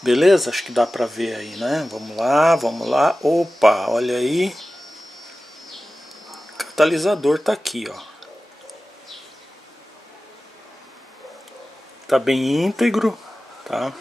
Beleza? Acho que dá pra ver aí, né? Vamos lá, vamos lá. Opa, olha aí. O catalisador tá aqui, ó. Tá bem íntegro, tá?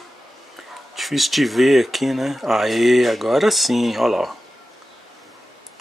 Difícil de ver aqui, né? Aê, agora sim, olha lá.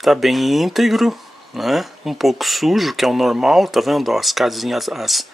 Tá bem íntegro, né? Um pouco sujo, que é o normal, tá vendo? Ó, as casinhas, as,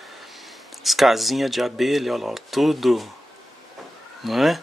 as casinhas de abelha, olha lá, tudo, não é?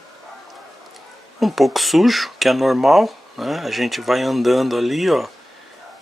Um pouco sujo, que é normal, né? A gente vai andando ali, ó,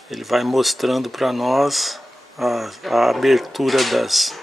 ele vai mostrando para nós a, a abertura das,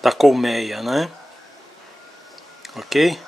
da colmeia, né? Ok?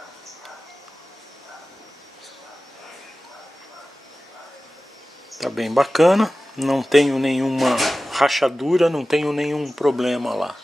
Tá bem bacana, não tenho nenhuma rachadura, não tenho nenhum problema lá.